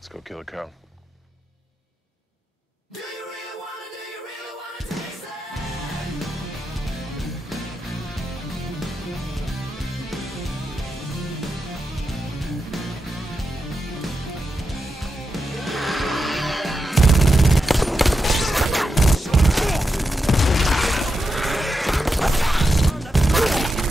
Let's go kill a cow.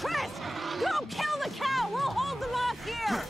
Chris, go kill the cow. We'll hold them off here.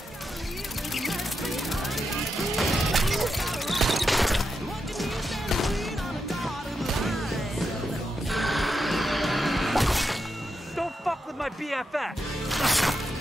Don't fuck with my BFF!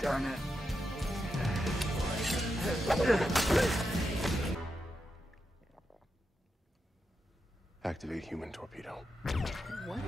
Darn it. Activate human torpedo. What?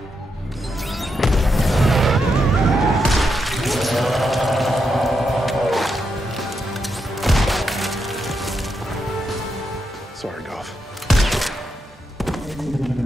Sorry, Goff. Gracias.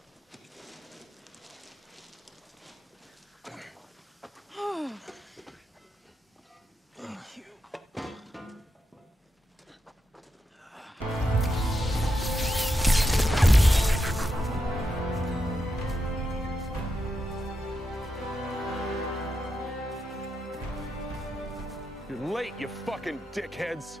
You're late, you fucking dickheads.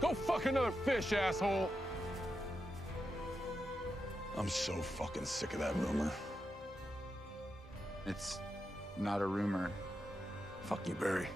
Go fuck another fish, asshole. I'm so fucking sick of that rumor. It's not a rumor. Fuck you, Barry.